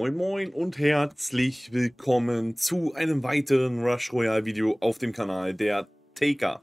Moin Moin und herzlich willkommen zu einem weiteren Rush Royale Video auf dem Kanal der Taker.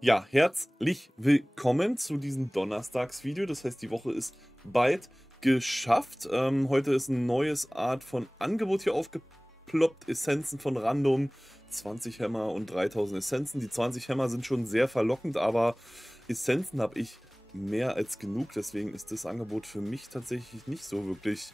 Ja, herzlich willkommen zu diesem Donnerstagsvideo, das heißt die Woche ist bald geschafft. Ähm, heute ist ein neues Art von Angebot hier aufgeploppt, Essenzen von Random, 20 Hämmer und 3000 Essenzen. Die 20 Hämmer sind schon sehr verlockend, aber Essenzen habe ich mehr als genug, deswegen ist das Angebot für mich tatsächlich nicht so wirklich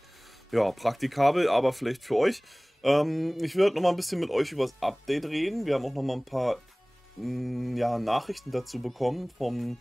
ja, praktikabel, aber vielleicht für euch. Ähm, ich werde noch mal ein bisschen mit euch über das Update reden. Wir haben auch noch mal ein paar mh, mm, ja, Nachrichten dazu bekommen vom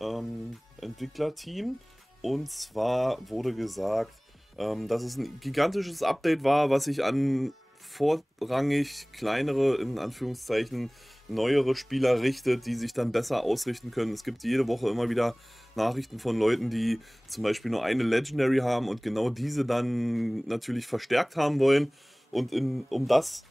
ähm, Entwicklerteam. Und zwar wurde gesagt, ähm, dass es ein gigantisches Update war, was sich an vorrangig kleinere, in Anführungszeichen, neuere Spieler richtet, die sich dann besser ausrichten können. Es gibt jede Woche immer wieder Nachrichten von Leuten, die zum Beispiel nur eine Legendary haben und genau diese dann natürlich verstärkt haben wollen. Und in, um das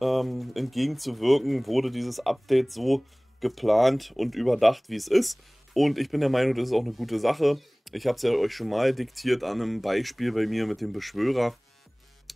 ähm, entgegenzuwirken, wurde dieses Update so geplant und überdacht, wie es ist. Und ich bin der Meinung, das ist auch eine gute Sache. Ich habe es ja euch schon mal diktiert an einem Beispiel bei mir mit dem Beschwörer.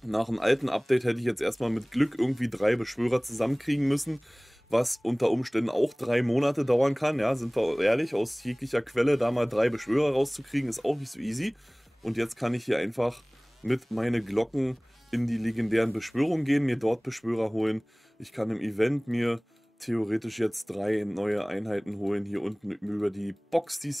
Nach dem alten Update hätte ich jetzt erstmal mit Glück irgendwie drei Beschwörer zusammenkriegen müssen was unter Umständen auch drei Monate dauern kann. Ja, sind wir ehrlich, aus jeglicher Quelle da mal drei Beschwörer rauszukriegen, ist auch nicht so easy. Und jetzt kann ich hier einfach mit meinen Glocken in die legendären Beschwörungen gehen, mir dort Beschwörer holen. Ich kann im Event mir theoretisch jetzt drei neue Einheiten holen. Hier unten über die Box, die es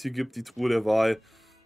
hier gibt, die Truhe der Wahl.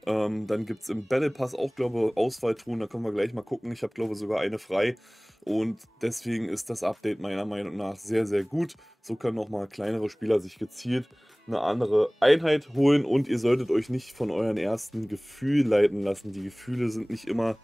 Ähm, dann gibt es im Battle Pass auch, glaube ich, Auswahltruhen. Da können wir gleich mal gucken. Ich habe, glaube ich, sogar eine frei. Und deswegen ist das Update meiner Meinung nach sehr, sehr gut. So können nochmal kleinere Spieler sich gezielt eine andere Einheit holen und ihr solltet euch nicht von euren ersten Gefühl leiten lassen. Die Gefühle sind nicht immer,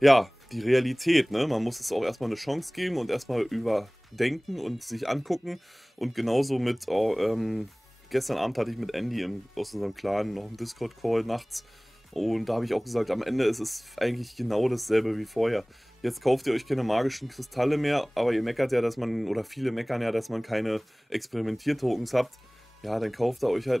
ja, die Realität. Ne? Man muss es auch erstmal eine Chance geben und erstmal überdenken und sich angucken. Und genauso mit, oh, ähm, gestern Abend hatte ich mit Andy im, aus unserem Clan noch einen Discord-Call nachts. Und da habe ich auch gesagt, am Ende ist es eigentlich genau dasselbe wie vorher jetzt kauft ihr euch keine magischen Kristalle mehr, aber ihr meckert ja, dass man, oder viele meckern ja, dass man keine Experimentiertokens habt. Ja, dann kauft ihr euch halt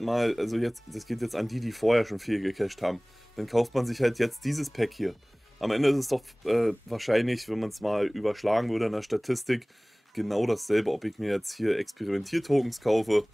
mal, also jetzt, das geht jetzt an die, die vorher schon viel gecached haben. Dann kauft man sich halt jetzt dieses Pack hier. Am Ende ist es doch äh, wahrscheinlich, wenn man es mal überschlagen würde in der Statistik, genau dasselbe, ob ich mir jetzt hier Experimentiertokens kaufe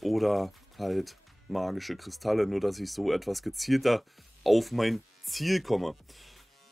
oder halt magische Kristalle, nur dass ich so etwas gezielter auf mein Ziel komme.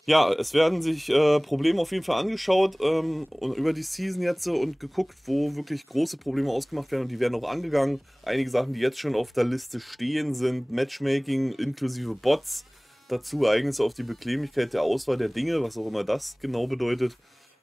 Ja, es werden sich äh, Probleme auf jeden Fall angeschaut ähm, und über die Season jetzt und geguckt, wo wirklich große Probleme ausgemacht werden und die werden auch angegangen. Einige Sachen, die jetzt schon auf der Liste stehen, sind Matchmaking inklusive Bots. Dazu Ereignisse auf die Bequemlichkeit der Auswahl der Dinge, was auch immer das genau bedeutet.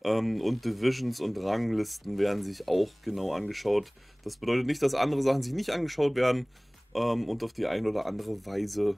Ähm, und Divisions und Ranglisten werden sich auch genau angeschaut. Das bedeutet nicht, dass andere Sachen sich nicht angeschaut werden ähm, und auf die eine oder andere Weise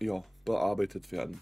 ja, bearbeitet werden.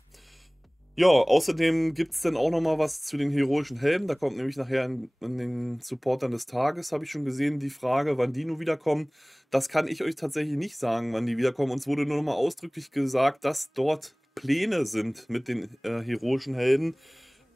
Ja, außerdem gibt es dann auch nochmal was zu den heroischen Helden. Da kommt nämlich nachher in, in den Supportern des Tages, habe ich schon gesehen, die Frage, wann die nun wiederkommen. Das kann ich euch tatsächlich nicht sagen, wann die wiederkommen. Uns wurde nur nochmal ausdrücklich gesagt, dass dort Pläne sind mit den äh, heroischen Helden,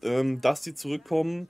ähm, dass die zurückkommen.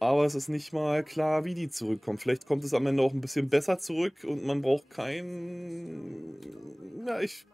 Aber es ist nicht mal klar, wie die zurückkommen. Vielleicht kommt es am Ende auch ein bisschen besser zurück und man braucht kein. Ja, ich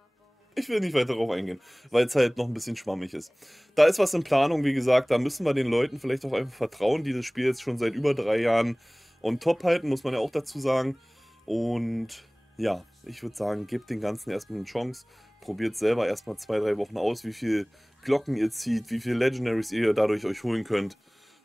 ich will nicht weiter darauf eingehen, weil es halt noch ein bisschen schwammig ist. Da ist was in Planung, wie gesagt, da müssen wir den Leuten vielleicht auch einfach vertrauen, die das Spiel jetzt schon seit über drei Jahren on top halten, muss man ja auch dazu sagen. Und ja, ich würde sagen, gebt den Ganzen erstmal eine Chance. Probiert selber erstmal zwei, drei Wochen aus, wie viel Glocken ihr zieht, wie viele Legendaries ihr dadurch euch holen könnt.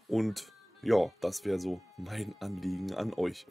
Und ja, das wäre so mein Anliegen an euch.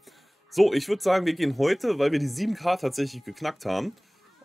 So, ich würde sagen, wir gehen heute, weil wir die 7K tatsächlich geknackt haben,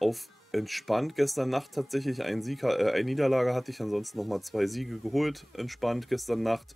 auf entspannt gestern Nacht tatsächlich ein Sieg, äh, eine Niederlage hatte ich, ansonsten nochmal zwei Siege geholt, entspannt gestern Nacht.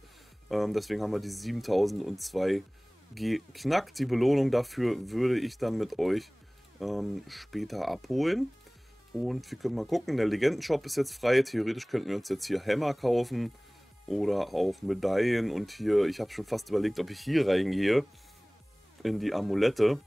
Ähm, deswegen haben wir die 7002 geknackt. Die Belohnung dafür würde ich dann mit euch ähm, später abholen. Und wir können mal gucken, der Legendenshop ist jetzt frei. Theoretisch könnten wir uns jetzt hier Hämmer kaufen oder auch Medaillen. Und hier, ich habe schon fast überlegt, ob ich hier reingehe in die Amulette.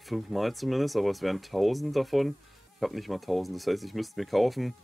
Fünfmal zumindest, aber es wären 1000 davon. Ich habe nicht mal 1000. Das heißt, ich müsste mir kaufen.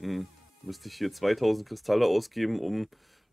Hm, müsste ich hier 2000 Kristalle ausgeben, um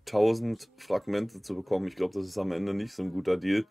1000 Fragmente zu bekommen. Ich glaube, das ist am Ende nicht so ein guter Deal.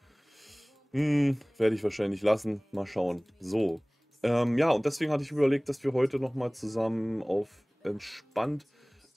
Hm, werde ich wahrscheinlich lassen. Mal schauen. So. Ähm, ja, und deswegen hatte ich überlegt, dass wir heute nochmal zusammen auf entspannt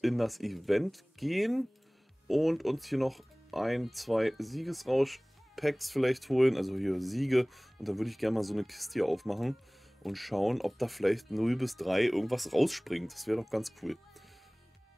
in das Event gehen und uns hier noch ein, zwei Siegesrausch-Packs vielleicht holen. Also hier Siege. Und dann würde ich gerne mal so eine Kiste hier aufmachen und schauen, ob da vielleicht 0 bis 3 irgendwas rausspringt. Das wäre doch ganz cool.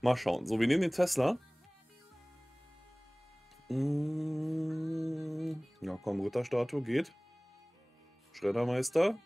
Mal schauen. So, wir nehmen den Tesla. Mm, ja, komm, Ritterstatue geht. Schreddermeister.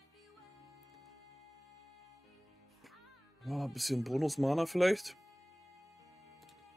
Ja, ein bisschen Bonus-Mana vielleicht.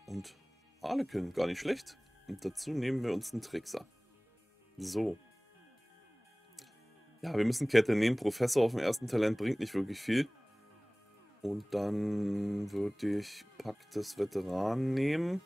Und Harlequin, gar nicht schlecht. Und dazu nehmen wir uns einen Trickser. So. Ja, wir müssen Kette nehmen. Professor auf dem ersten Talent bringt nicht wirklich viel. Und dann würde ich Pakt des Veteranen nehmen.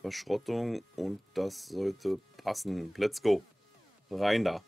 Verschrottung und das sollte passen. Let's go. Rein da.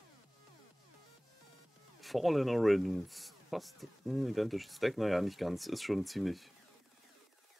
Fallen Origins. Fast ein identisches Deck. Naja, nicht ganz. Ist schon ziemlich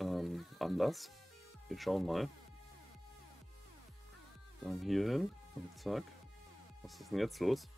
ähm, anders. Wir schauen mal. Dann hier hin. Und zack. Was ist denn jetzt los?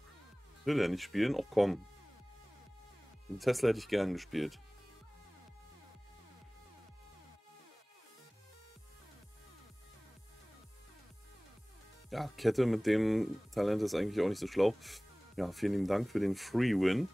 Will er nicht spielen? Ach komm. Den Tesla hätte ich gern gespielt. Ja, Kette mit dem Talent ist eigentlich auch nicht so schlau. Ja, vielen lieben Dank für den Free Win.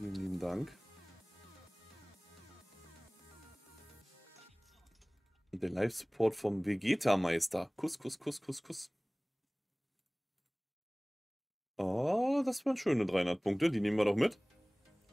Vielen lieben Dank. Und der Live-Support vom Vegeta-Meister. Kuss, Kuss, Kuss, Kuss, Kuss. Oh, das waren schöne 300 Punkte. Die nehmen wir doch mit.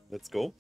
Let's go.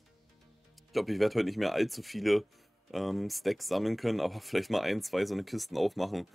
Ich glaube, ich werde heute nicht mehr allzu viele ähm, Stacks sammeln können, aber vielleicht mal ein, zwei so eine Kisten aufmachen.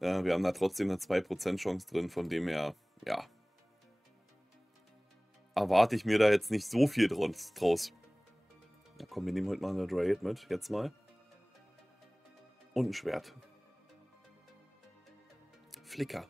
Äh, wir haben da trotzdem eine 2% Chance drin, von dem her, ja. Erwarte ich mir da jetzt nicht so viel draus. Ja, komm, wir nehmen heute mal eine Dryad mit. Jetzt mal. Und ein Schwert. Flicker.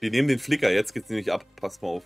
Wir nehmen den Flicker, jetzt geht's nämlich ab. Passt mal auf.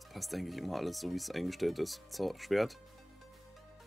Das passt eigentlich immer alles so, wie es eingestellt ist. So, Schwert.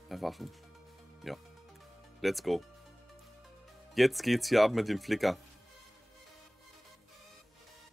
Erwachen. Ja. Let's go. Jetzt geht's hier ab mit dem Flicker.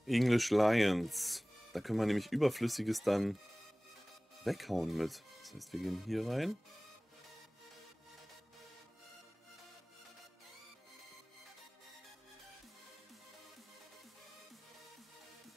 English Lions. Da können wir nämlich Überflüssiges dann weghauen mit. Das heißt, wir gehen hier rein.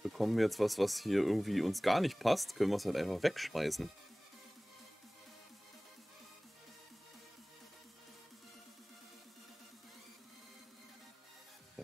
Bekommen wir jetzt was, was hier irgendwie uns gar nicht passt, können wir es halt einfach wegschmeißen.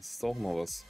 Das ist auch mal was.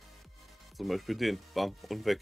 Zum Beispiel den. Bam, und weg.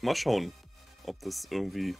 Mal schauen ob das irgendwie,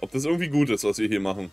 ob das irgendwie gut ist, was wir hier machen.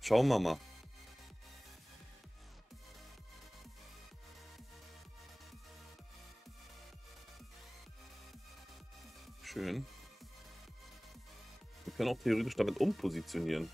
Schauen wir mal. Schön. Wir können auch theoretisch damit umpositionieren.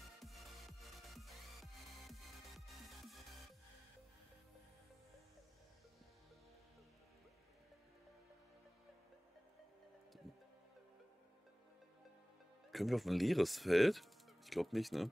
Können wir auf ein leeres Feld? Ich glaube nicht, ne?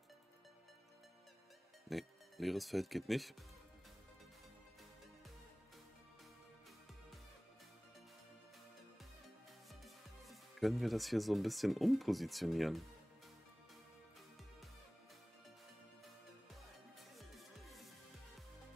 Ne, leeres Feld geht nicht. Können wir das hier so ein bisschen umpositionieren?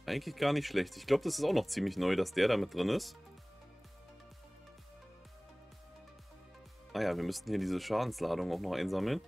Eigentlich gar nicht schlecht. Ich glaube, das ist auch noch ziemlich neu, dass der da mit drin ist. Ah ja, wir müssten hier diese Schadensladung auch noch einsammeln.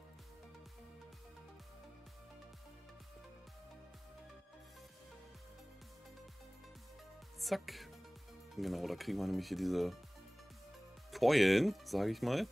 Zack. Genau, da kriegen wir nämlich hier diese Keulen, sage ich mal.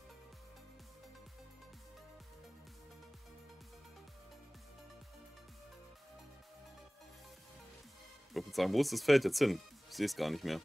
Ich würde sagen, wo ist das Feld jetzt hin? Ich sehe es gar nicht mehr.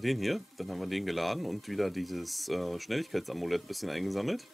mal den hier. Dann haben wir den geladen und wieder dieses äh, Schnelligkeitsamulett ein bisschen eingesammelt.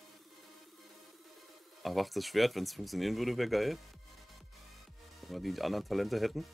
Erwachtes Schwert, wenn es funktionieren würde, wäre geil. Wenn wir die anderen Talente hätten.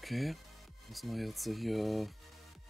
Okay. Müssen wir jetzt hier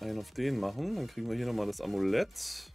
einen auf den machen. Dann kriegen wir hier nochmal das Amulett.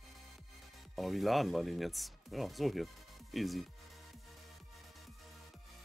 Aber wie laden wir den jetzt? Ja, so hier. Easy.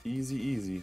Easy, easy.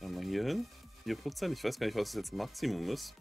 Dann mal hier hin. 4%. Ich weiß gar nicht, was jetzt Maximum ist.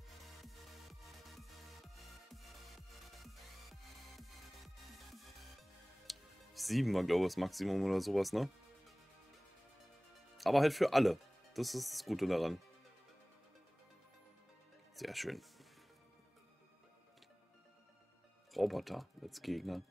Sieben war, glaube ich, das Maximum oder sowas, ne? Aber halt für alle. Das ist das Gute daran. Sehr schön. Roboter als Gegner.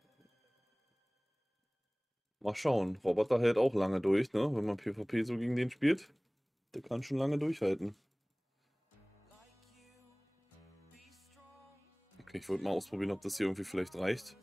Mal schauen. Roboter hält auch lange durch, ne? Wenn man PvP so gegen den spielt. Der kann schon lange durchhalten. Okay, ich wollte mal ausprobieren, ob das hier irgendwie vielleicht reicht.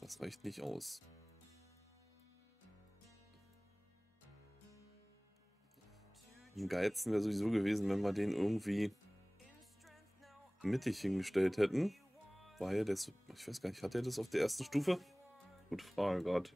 Das reicht nicht aus. Am geilsten wäre sowieso gewesen, wenn wir den irgendwie mittig hingestellt hätten. Weil das, ich weiß gar nicht, hat er das auf der ersten Stufe? Gute Frage gerade.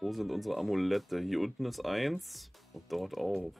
Wo sind unsere Amulette? Hier unten ist eins und dort auch.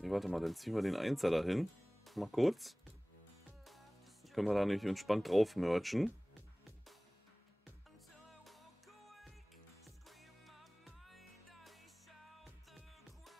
Ne, warte mal, dann ziehen wir den Einser dahin. Mal kurz. Dann können wir da nämlich entspannt drauf merchen.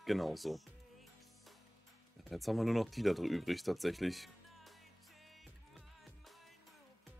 Genau so. Jetzt haben wir nur noch die da übrig tatsächlich.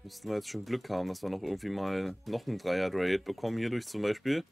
Müssten wir jetzt schon Glück haben, dass wir noch irgendwie mal noch einen Dreier-Raid bekommen hierdurch zum Beispiel.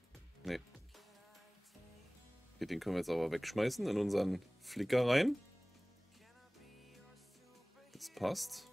Nee. Okay, den können wir jetzt aber wegschmeißen in unseren Flicker rein. Das passt.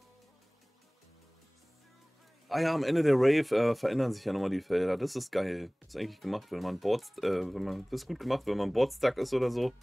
Ah ja, am Ende der Rave äh, verändern sich ja nochmal die Felder. Das ist geil. Das ist eigentlich gemacht, wenn man Board, äh, wenn man, das ist gut gemacht, wenn man Boardstuck ist oder so.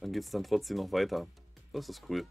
Dann geht es dann trotzdem noch weiter. Das ist cool.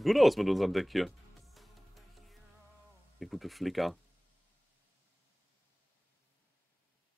Sieht gut aus mit unserem Deck hier. Der gute Flicker.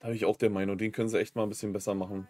Da habe ich auch der Meinung, den können sie echt mal ein bisschen besser machen.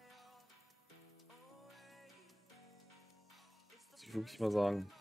Muss ich wirklich mal sagen.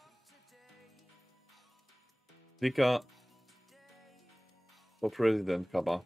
Flicker for President Cover.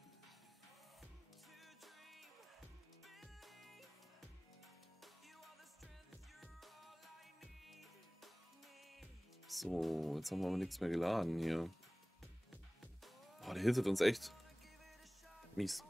So, jetzt haben wir aber nichts mehr geladen hier. Oh, der hittet uns echt. Mies.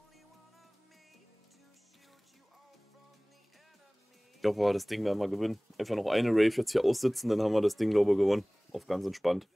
Ich glaube das Ding werden wir gewinnen. Einfach noch eine Rave jetzt hier aussitzen, dann haben wir das Ding, glaube ich, gewonnen. Auf ganz entspannt.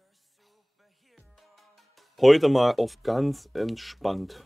Heute mal auf ganz entspannt.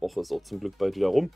Woche ist auch zum Glück bald wieder rum.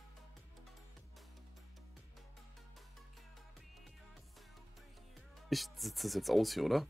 Ich sitze das jetzt aus hier, oder?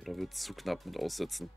Oder wird es zu knapp mit Aussetzen?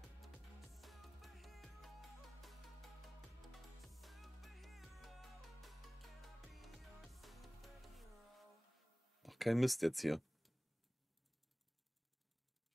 Ach, kein Mist jetzt hier.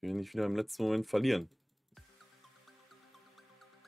Ich will nicht wieder im letzten Moment verlieren.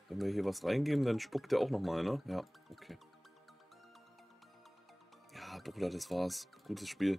Wenn wir hier was reingeben, dann spuckt er auch nochmal, ne? Ja, okay. Ja, Bruder, das war's. Gutes Spiel.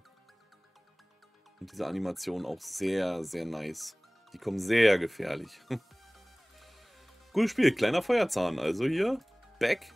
Und diese Animation auch sehr, sehr nice. Die kommen sehr gefährlich. Gutes Spiel, kleiner Feuerzahn. Also hier, back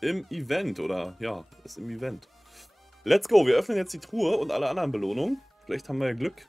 im Event. Oder ja, ist im Event. Let's go, wir öffnen jetzt die Truhe und alle anderen Belohnungen. Vielleicht haben wir ja Glück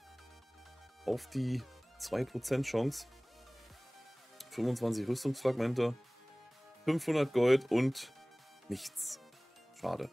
auf die 2% Chance. 25 Rüstungsfragmente, 500 Gold und nichts. Schade.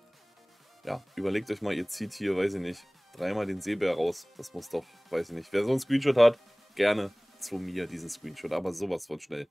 Ja, überlegt euch mal, ihr zieht hier, weiß ich nicht, dreimal den Seebär raus. Das muss doch, weiß ich nicht. Wer so einen Screenshot hat, gerne zu mir diesen Screenshot, aber sowas von schnell.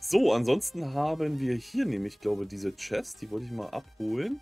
So, ansonsten haben wir hier nämlich, glaube diese Chest, die wollte ich mal abholen.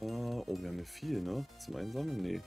Äh, oh, wir haben ja viel, ne? Zum Einsammeln? Nee.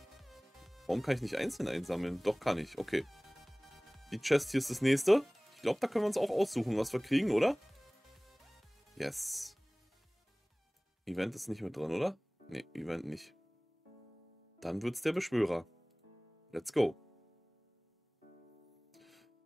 Warum kann ich nicht einzeln einsammeln? Doch, kann ich. Okay. Die Chest hier ist das nächste. Ich glaube, da können wir uns auch aussuchen, was wir kriegen, oder? Yes. Event ist nicht mit drin, oder? Ne, Event nicht. Dann wird's der Beschwörer. Let's go.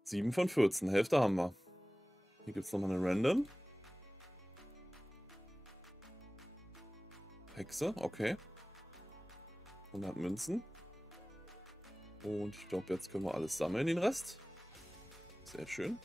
7 von 14. Hälfte haben wir. Hier gibt es nochmal eine Random. Hexe, okay. 100 Münzen. Und ich glaube, jetzt können wir alles sammeln, den Rest. Sehr schön.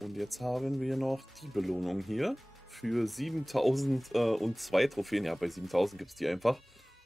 Und jetzt haben wir noch die Belohnung hier für 7002 Trophäen. Ja, bei 7000 gibt es die einfach.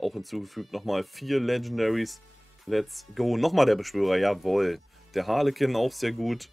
Auch hinzugefügt nochmal vier Legendaries. Let's go. Nochmal der Beschwörer, jawohl. Der Harlekin auch sehr gut.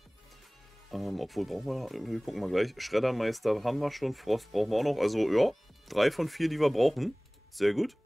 Ähm, obwohl, brauchen wir, wir gucken mal gleich. Schreddermeister haben wir schon, Frost brauchen wir auch noch. Also, ja, drei von vier, die wir brauchen. Sehr gut.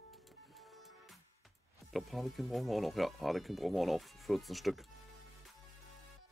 Ich glaube, Harlekin brauchen wir auch noch. Ja, Harlekin brauchen wir auch noch. 14 Stück.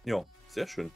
Ja, sehr schön.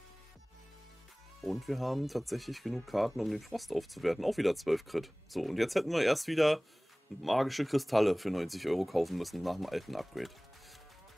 Und wir haben tatsächlich genug Karten, um den Frost aufzuwerten. Auch wieder 12 Crit. So, und jetzt hätten wir erst wieder magische Kristalle für 90 Euro kaufen müssen nach dem alten Upgrade.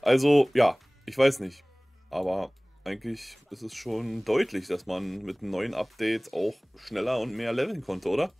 Also, ja, ich weiß nicht. Aber eigentlich ist es schon deutlich, dass man mit neuen Update auch schneller und mehr leveln konnte, oder?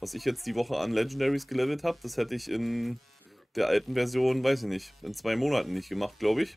Was ich jetzt die Woche an Legendaries gelevelt habe, das hätte ich in der alten Version, weiß ich nicht, in zwei Monaten nicht gemacht, glaube ich.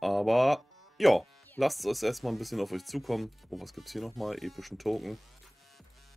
Aber, ja, lasst es erstmal ein bisschen auf euch zukommen. Oh, was gibt es hier nochmal? Epischen Token.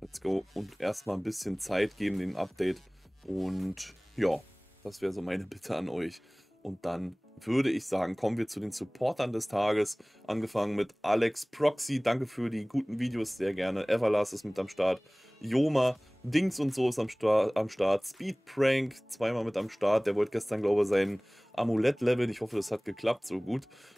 Let's go. Und erstmal ein bisschen Zeit geben, dem Update. Und ja, das wäre so meine Bitte an euch. Und dann würde ich sagen, kommen wir zu den Supportern des Tages. Angefangen mit Alex Proxy. Danke für die guten Videos, sehr gerne. Everlast ist mit am Start. Yoma, Dings und so ist am, Start. Am Start. Speed Prank, zweimal mit am Start. Der wollte gestern, glaube ich, sein Amulett leveln. Ich hoffe, das hat geklappt, so gut.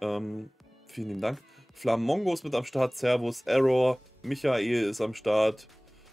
Ähm, vielen lieben Dank. Flamongo ist mit am Start. Servus, Error. Michael ist am Start.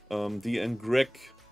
Ähm, DN Greg.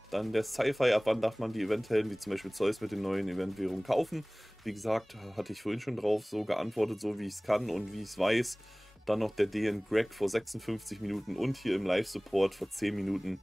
Dann der Sci-Fi. Ab wann darf man die Eventhelden, wie zum Beispiel Zeus, mit den neuen Eventwährungen kaufen? Wie gesagt, hatte ich vorhin schon drauf so geantwortet, so wie ich es kann und wie ich es weiß. Dann noch der DN Greg vor 56 Minuten und hier im Live-Support vor 10 Minuten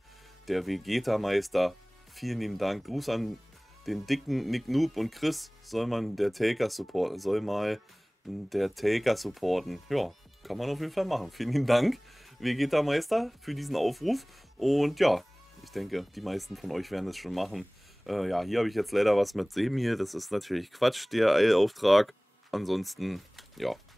der Vegeta-Meister. Vielen lieben Dank. Gruß an den dicken Nick Noob und Chris. Soll man der Taker supporten? Soll mal der Taker supporten? Ja, kann man auf jeden Fall machen. Vielen lieben Dank, Vegeta-Meister, für diesen Aufruf. Und ja, ich denke, die meisten von euch werden es schon machen. Äh, ja, hier habe ich jetzt leider was mit Semir. Das ist natürlich Quatsch, der Eilauftrag. Ansonsten, ja.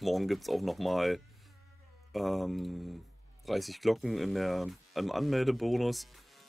Morgen gibt es auch nochmal ähm, 30 Glocken in der, im Anmeldebonus.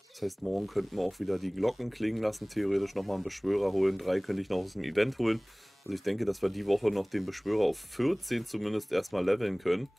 Das heißt, morgen könnten wir auch wieder die Glocken klingen lassen. Theoretisch nochmal einen Beschwörer holen. Drei könnte ich noch aus dem Event holen. Also ich denke, dass wir die Woche noch den Beschwörer auf 14 zumindest erstmal leveln können.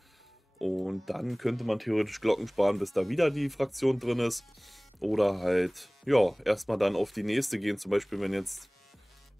Und dann könnte man theoretisch Glocken sparen, bis da wieder die Fraktion drin ist. Oder halt, ja, erstmal dann auf die nächste gehen. Zum Beispiel, wenn jetzt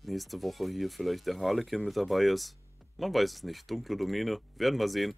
nächste Woche hier vielleicht der Harlekin mit dabei ist. Man weiß es nicht. Dunkle Domäne, werden wir sehen.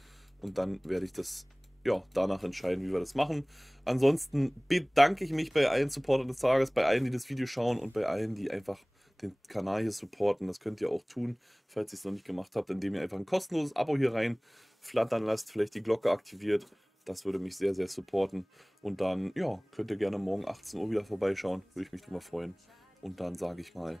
Und dann werde ich das, ja, danach entscheiden, wie wir das machen. Ansonsten bedanke ich mich bei allen Supportern des Tages, bei allen, die das Video schauen und bei allen, die einfach den Kanal hier supporten. Das könnt ihr auch tun, falls ihr es noch nicht gemacht habt, indem ihr einfach ein kostenloses Abo hier rein flattern lasst, vielleicht die Glocke aktiviert. Das würde mich sehr, sehr supporten. Und dann, ja, könnt ihr gerne morgen 18 Uhr wieder vorbeischauen. Würde ich mich drüber freuen. Und dann sage ich mal,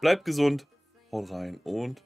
bleibt gesund, haut rein und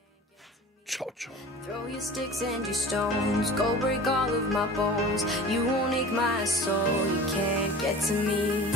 ciao, ciao. Throw your sticks and your stones, go break all of my bones. You won't ache my soul, you can't get to me.